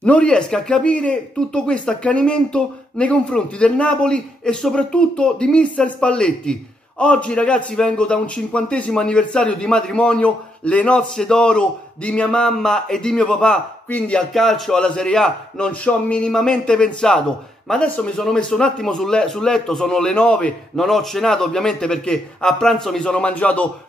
Non riesco a capire tutto questo accanimento nei confronti del Napoli e soprattutto di mister Spalletti. Oggi ragazzi vengo da un cinquantesimo anniversario di matrimonio, le nozze d'oro di mia mamma e di mio papà, quindi al calcio, alla Serie A, non ci ho minimamente pensato. Ma adesso mi sono messo un attimo sul, le sul letto, sono le nove, non ho cenato ovviamente perché a pranzo mi sono mangiato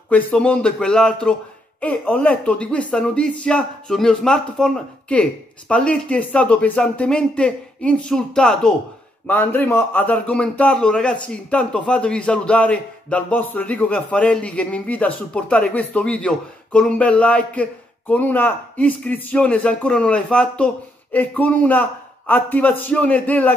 questo mondo e quell'altro e ho letto di questa notizia sul mio smartphone che Spalletti è stato pesantemente insultato. Ma andremo ad argomentarlo ragazzi. Intanto fatevi salutare dal vostro Enrico Caffarelli che mi invita a supportare questo video con un bel like con una iscrizione se ancora non l'hai fatto e con una attivazione della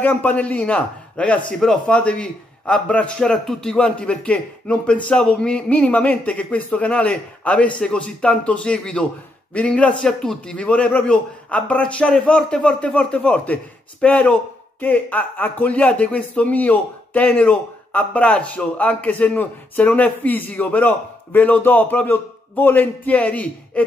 campanellina. Ragazzi però fatevi abbracciare a tutti quanti perché non pensavo mi minimamente che questo canale avesse così tanto seguito. Vi ringrazio a tutti, vi vorrei proprio abbracciare forte, forte, forte, forte. Spero che accogliate questo mio tenero abbraccio, anche se non, se non è fisico, però ve lo do proprio volentieri e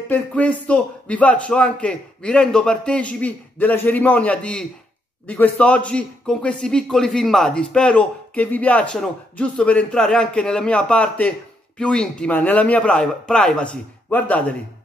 per questo vi faccio anche, vi rendo partecipi della cerimonia di di quest'oggi con questi piccoli filmati. Spero che vi piacciono, giusto per entrare anche nella mia parte più intima, nella mia privacy. Guardateli.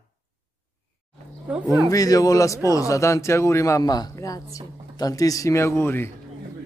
Un video con la sposa, tanti auguri mamma. Grazie. Tantissimi auguri.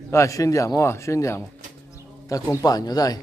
Dai, scendiamo, va, scendiamo. Ti accompagno, dai.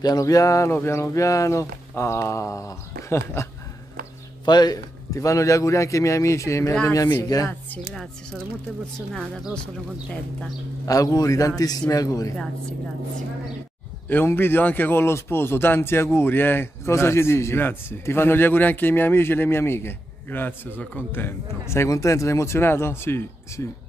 Piano piano, piano piano. Ah. Fai ti fanno gli auguri anche i miei amici e le mie amiche. Eh? Grazie, grazie, sono molto emozionata, però sono contenta. Auguri, grazie, tantissimi auguri. Grazie, grazie. E un video anche con lo sposo, tanti auguri, eh? Cosa grazie, ci dici? Grazie. Ti fanno gli auguri anche i miei amici e le mie amiche. Grazie, sono contento. Sei contento, sei emozionato? Sì, sì.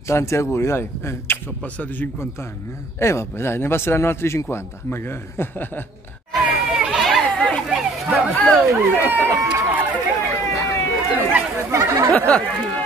Tanti sì. auguri, dai. Eh, sono passati 50 anni, eh? Eh vabbè, dai, ne passeranno altri 50. Magari.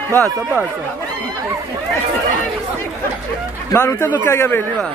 basta, basta. Ma non ti toccare i capelli, va.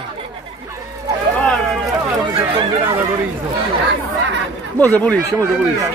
Come si è combinato con. Mo si pulisce, mo si pulisce.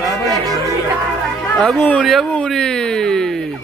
Auguri, auguri.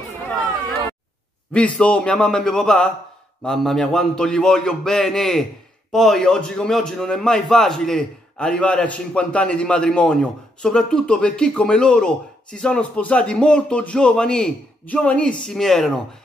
Visto mia mamma e mio papà? Mamma mia, quanto gli voglio bene. Poi, oggi come oggi, non è mai facile arrivare a 50 anni di matrimonio, soprattutto per chi come loro si sono sposati molto giovani, giovanissimi erano.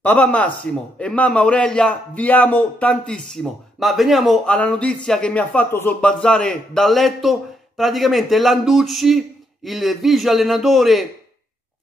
Papà Massimo e mamma Aurelia vi amo tantissimo, ma veniamo alla notizia che mi ha fatto sobbazzare dal letto, praticamente Landucci, il vice allenatore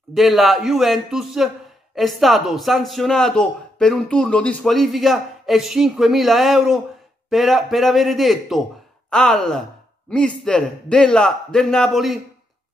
della Juventus, è stato sanzionato per un turno di squalifica e 5.000 euro per, per avere detto al mister della, del Napoli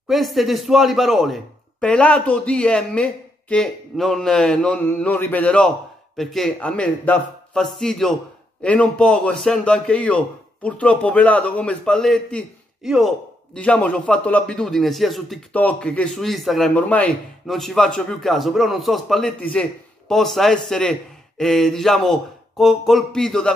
queste testuali parole. Pelato DM, che non, eh, non, non ripeterò perché a me dà fastidio e non poco, essendo anche io purtroppo pelato come Spalletti, io diciamo ci ho fatto l'abitudine sia su TikTok che su Instagram, ormai non ci faccio più caso, però non so Spalletti se possa essere eh, diciamo co colpito da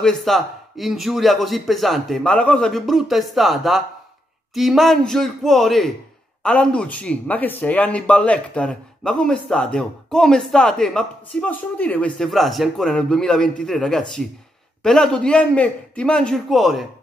questa ingiuria così pesante, ma la cosa più brutta è stata ti mangio il cuore. Alanducci, ma che sei Hannibal Lecter? Ma come state? Oh? Come state? Ma si possono dire queste frasi ancora nel 2023, ragazzi? Pelato di M, ti mangio il cuore.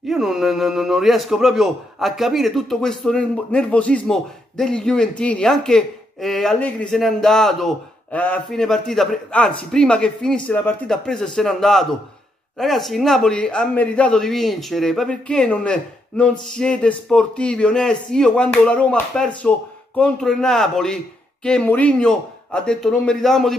Io non, non, non, riesco proprio a capire tutto questo nervosismo degli Juventini. Anche eh, Allegri se n'è andato eh, a fine partita, anzi, prima che finisse la partita ha preso e se n'è andato. Ragazzi, il Napoli ha meritato di vincere, ma perché non, non siete sportivi, onesti? Io quando la Roma ha perso contro il Napoli, che Mourinho ha detto non meritavamo di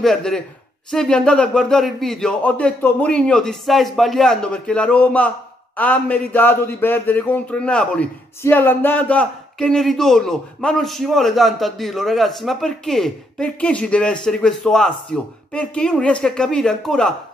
perdere, se vi andate a guardare il video, ho detto Mourinho ti stai sbagliando perché la Roma ha meritato di perdere contro il Napoli, sia all'andata che nel ritorno, ma non ci vuole tanto a dirlo ragazzi, ma perché? Perché ci deve essere questo astio? Perché io non riesco a capire ancora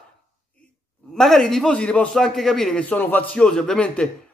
magari i tifosi li posso anche capire che sono faziosi, ovviamente,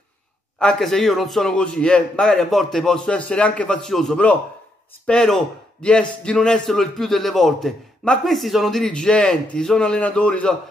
anche se io non sono così, eh, magari a volte posso essere anche fazioso, però spero di, di non esserlo il più delle volte. Ma questi sono dirigenti, sono allenatori, sono,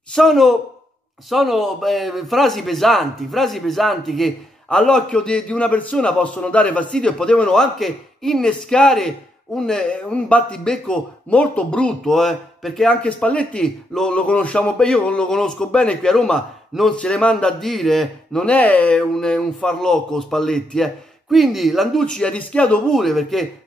sono, sono eh, frasi pesanti, frasi pesanti che all'occhio di, di una persona possono dare fastidio e potevano anche innescare un, un battibecco molto brutto, eh, perché anche Spalletti lo, lo, conosciamo bene, io lo conosco bene qui a Roma, non se le manda a dire, non è un, un farlocco Spalletti, eh. Quindi Landucci ha rischiato pure perché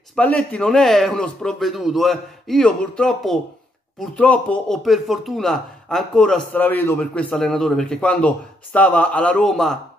Spalletti non è uno sprovveduto, eh. Io purtroppo, purtroppo o per fortuna ancora stravedo per questo allenatore perché quando stava alla Roma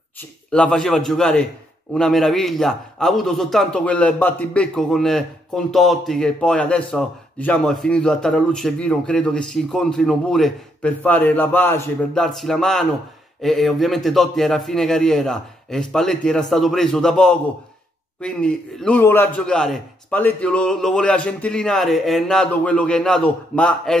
la faceva giocare una meraviglia, ha avuto soltanto quel battibecco con, con Totti che poi adesso diciamo è finito da Tarallucci e Vino, credo che si incontrino pure per fare la pace, per darsi la mano. E, e ovviamente Totti era a fine carriera e Spalletti era stato preso da poco, quindi lui voleva giocare, Spalletti lo, lo voleva centellinare, è nato quello che è nato, ma è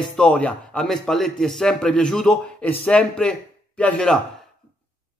storia, a me Spalletti è sempre piaciuto e sempre piacerà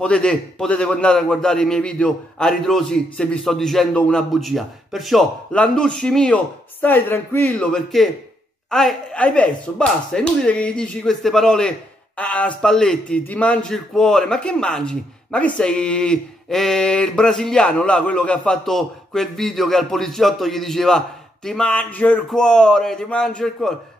potete, potete andare a guardare i miei video a ritrosi se vi sto dicendo una bugia. Perciò, Landucci mio, stai tranquillo perché hai, hai perso, basta, è inutile che gli dici queste parole a Spalletti, ti mangi il cuore, ma che mangi? Ma che sei eh, il brasiliano là, quello che ha fatto quel video che al poliziotto gli diceva ti mangio il cuore, ti mangio il cuore.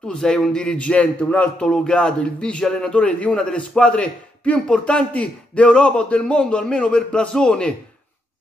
Tu sei un dirigente, un alto locato, il vice allenatore di una delle squadre più importanti d'Europa o del mondo, almeno per blasone.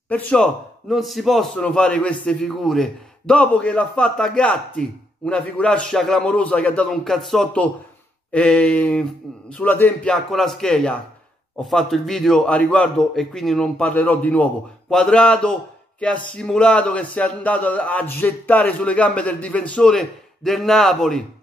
Perciò non si possono fare queste figure. Dopo che l'ha fatta Gatti, una figuraccia clamorosa che ha dato un cazzotto eh, sulla tempia con la schelia, ho fatto il video a riguardo e quindi non parlerò di nuovo. Quadrato che ha simulato che si è andato a gettare sulle gambe del difensore del Napoli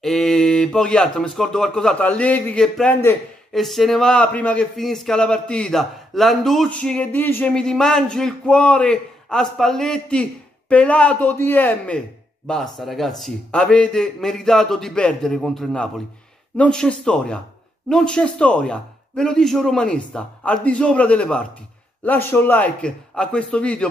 e pochi altri, mi scordo qualcos'altro. Allegri che prende e se ne va prima che finisca la partita. Landucci che dice mi mangi il cuore a Spalletti pelato DM. Basta ragazzi, avete meritato di perdere contro il Napoli. Non c'è storia, non c'è storia. Ve lo dice un romanista, al di sopra delle parti. Lascia un like a questo video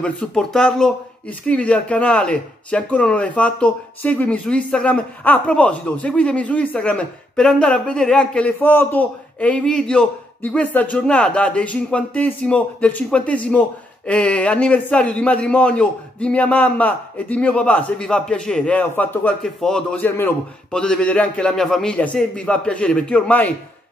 per supportarlo, iscriviti al canale se ancora non l'hai fatto, seguimi su Instagram. Ah, a proposito, seguitemi su Instagram per andare a vedere anche le foto e i video di questa giornata del cinquantesimo, del cinquantesimo eh, anniversario di matrimonio di mia mamma e di mio papà, se vi fa piacere, eh, ho fatto qualche foto, così almeno potete vedere anche la mia famiglia, se vi fa piacere, perché ormai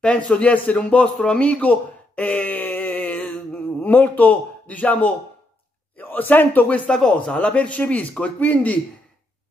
penso di essere un vostro amico e molto, diciamo, sento questa cosa, la percepisco e quindi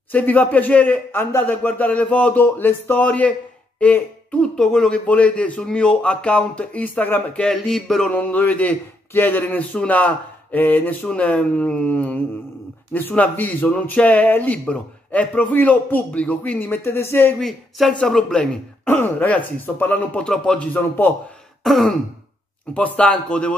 se vi fa piacere andate a guardare le foto, le storie e tutto quello che volete sul mio account Instagram che è libero, non dovete chiedere nessuna, eh, nessun, um, nessun avviso, non c'è, è libero, è profilo pubblico, quindi mettete segui senza problemi. Ragazzi, sto parlando un po' troppo oggi, sono un po', un po' stanco, devo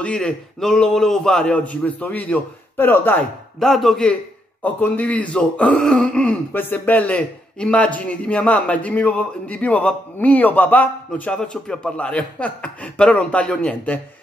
dire, non lo volevo fare oggi questo video, però dai, dato che ho condiviso queste belle immagini di mia mamma e di mio, di mio, mio papà, non ce la faccio più a parlare, però non taglio niente.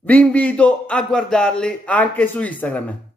Vi invito a guardarli anche su Instagram.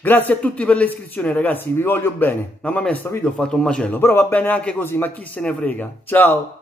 Grazie a tutti per le iscrizioni ragazzi, vi voglio bene. Mamma mia, sto video ho fatto un macello, però va bene anche così, ma chi se ne frega. Ciao!